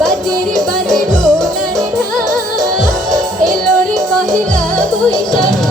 বাজির বাজে ঢোলার ঢা এলোরে কহিলা বৈশাখ।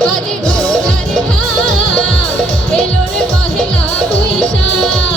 বাজে ঘোড়ার খা এলো রে পহেলা বৈশাখ